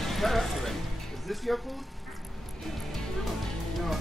Is this your food? No.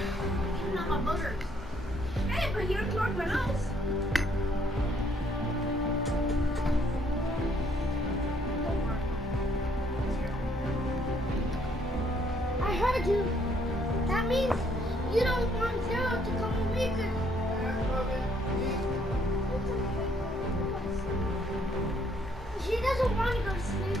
Doesn't want to go to sleep.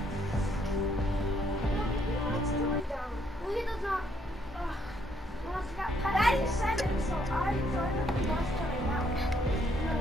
No, he wants to lay down. Well, he does not. Ugh. He wants to get pet. Daddy said it, so I joined up and watched it right now. No.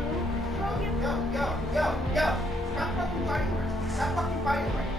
Logan, Yo, yo, yo, yo. Stop fucking fighting right Stop fucking fighting right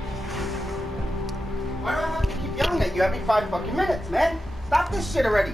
Why do I have to keep yelling at you every five fucking minutes, man? Stop this shit already.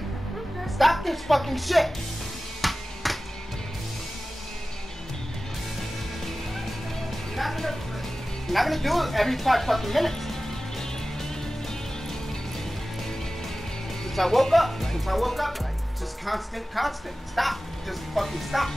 Stop this fucking shit. You're not gonna do it every five fucking minutes. Since I woke up, since I woke up, just constant, constant. Stop. Just fucking stop.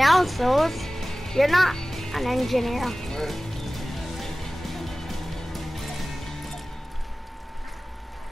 Souls, you're not an engineer.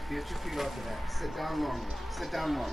Get your feet off of that. Sit down normally. Sit down normally.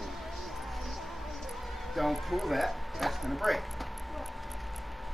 Don't pull that. That's gonna break.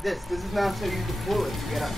This. This is not until you can pull it to get up.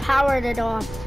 Powered it off.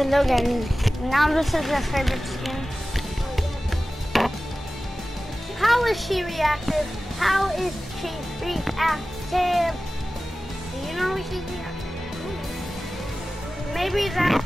So Logan, now this is your favorite skin. How is she reactive? How is she reactive? Do you know how she's reactive? Maybe that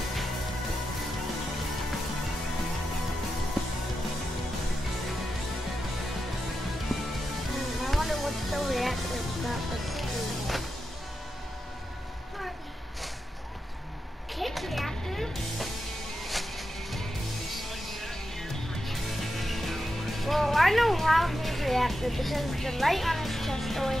he's because the light on his chest always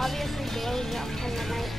obviously glows up in the night.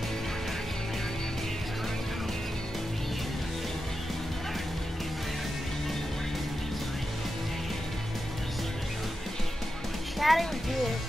Shadow Jules.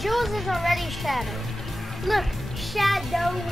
Jules is already shadowed. Look, shadow.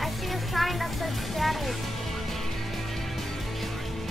I see a sign that says shadow.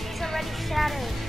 He's already shadowed.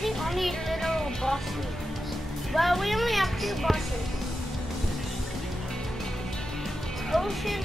That's the only little boss. Well, we only have two bosses. Ocean,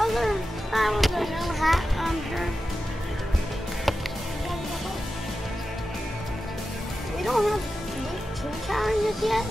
other side with the no hat on her. We don't have two challenges yet.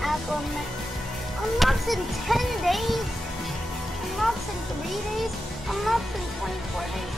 Aquaman. Unlocks in 10 days. Unlocks in 3 days. Unlocks in 24 days.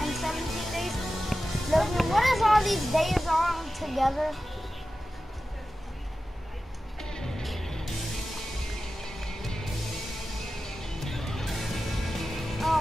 And 17 days. Logan, what is all these days on together?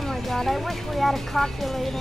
My god, I wish we had a calculator.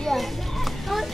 Yeah. Put,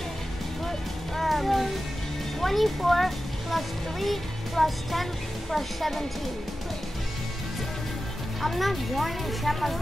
put, um, 24 plus 3 plus 10 plus 17. I'm not joining Shema's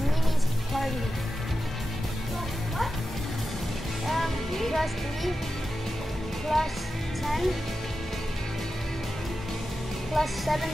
Mini's party. What? Um, plus 3 plus 10 plus 17.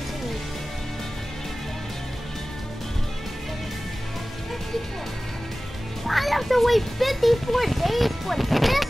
I have to wait 54 days for this?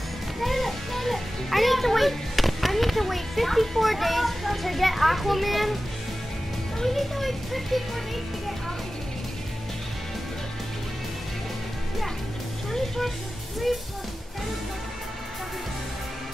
I need to wait. I need to wait 54 days to get Aquaman. We need to wait 54 days to get Aquaman. Yeah. 24 plus 3 plus 10 plus 17.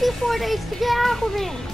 How am I gonna wait 54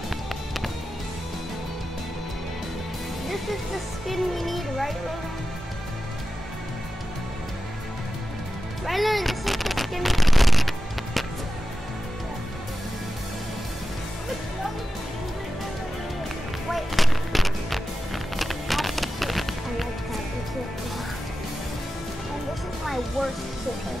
worst kit.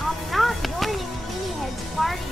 I'm not joining Mini Head's party.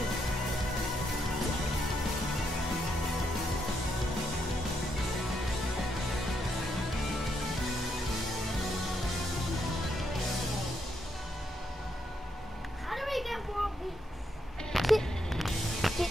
How do we get more kit,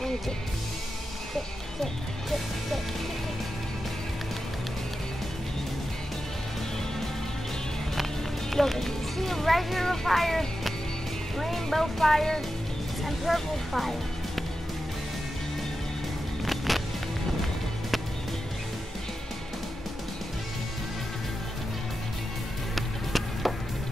and. See fire, rainbow fire, and purple fire.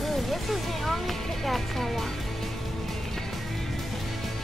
Ooh, this is the only pickaxe I want.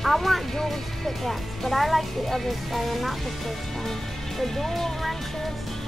I want Jules' pickaxe, but I like the other style, not the first one. The dual wrenches.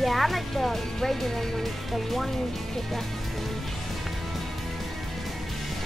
Yeah, I like the regular ones, the one pickaxe one.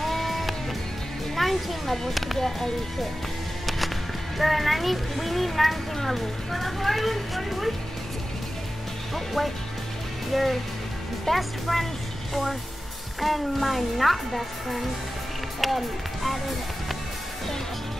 And 19 levels to get a kit. So, and I need, we need 19 levels. But I'm already wait, wait. Oh, wait. Your best friends for and my not best friend um added